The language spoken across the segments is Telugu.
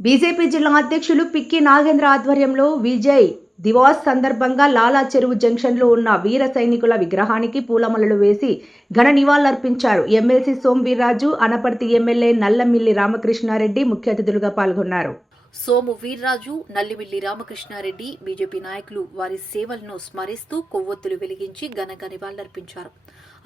బీజేపీ జిల్లా అధ్యక్షులు పిక్కి నాగేంద్ర ఆధ్వర్యంలో విజయ్ దివాస్ సందర్భంగా లాలా చెరువు జంక్షన్లో ఉన్న వీర సైనికుల విగ్రహానికి పూలమలలు వేసి ఘన నివాళులర్పించారు. ఎమ్మెల్సీ సోమవీర్రాజు అనపర్తి ఎమ్మెల్యే నల్లమిల్లి రామకృష్ణారెడ్డి ముఖ్య అతిథులుగా పాల్గొన్నారు. సోము వీర్రాజు నల్లిమిల్లి రామకృష్ణారెడ్డి బీజేపీ నాయకులు వారి సేవలను స్మరిస్తూ కొవ్వొత్తులు వెలిగించి ఘనంగా నివాళులర్పించారు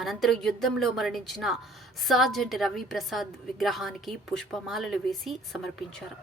అనంతరం యుద్ధంలో మరణించిన సార్జెంట్ రవిప్రసాద్ విగ్రహానికి పుష్పమాలలు వేసి సమర్పించారు.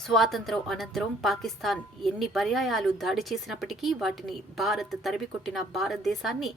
స్వాతంత్రం అనంతరం పాకిస్తాన్ ఎన్ని పర్యాయాలు దాడి చేసినప్పటికీ వాటిని భారత్ తరిమికొట్టిన భారతదేశాన్ని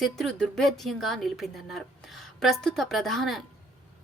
శత్రు దుర్భేద్యంగా నిలిపిందన్నారు. ప్రస్తుత ప్రధాన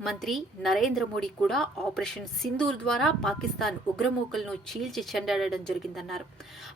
మంత్రి నరేంద్ర మోడీ కూడా ఆపరేషన్ సింధూర్ ద్వారా పాకిస్తాన్ ఉగ్రమూకలను చీల్చి చెండాడడం జరిగిందన్నారు.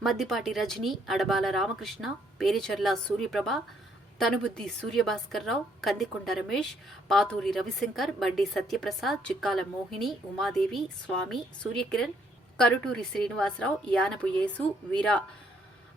మద్దిపాటి రజని అడబాల రామకృష్ణ పేరిచర్ల సూర్యప్రభ తనుబుద్ది సూర్యభాస్కర్ రావు కందికొండ రమేష్ పాతూరి రవిశంకర్ బడ్డి సత్యప్రసాద్ చిక్కాల మోహిని ఉమాదేవి స్వామి సూర్యకిరణ్ కరుటూరి శ్రీనివాసరావు యానపు యేసు వీరా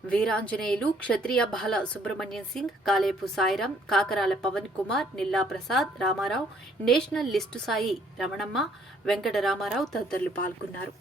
వీరాంజనేయులు క్షత్రియ బాల సుబ్రహ్మణ్యం సింగ్ కాలేపు సాయిరాం కాకరాల పవన్ కుమార్ నిల్లా ప్రసాద్ రామారావు నేషనల్ లిస్టు సాయి రమణమ్మ వెంకట రామారావు తదితరులు పాల్గొన్నారు.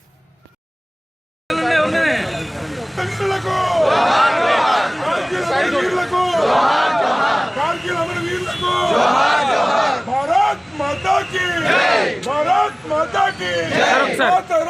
భారత్ మాతా కి భారత్ మాతా కి మాతరం,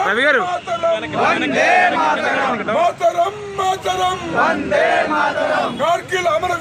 రవి గారు. మాతరం. మాతరం. మాతరం. కార్గిల్ అమర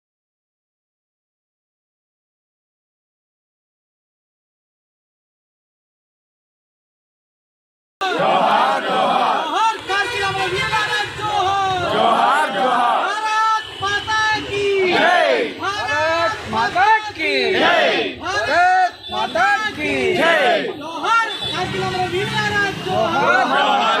कारगिल अमर वीरांगना जोहार जोहार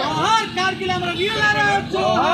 जोहार कारगिल अमर वीरांगना जोहार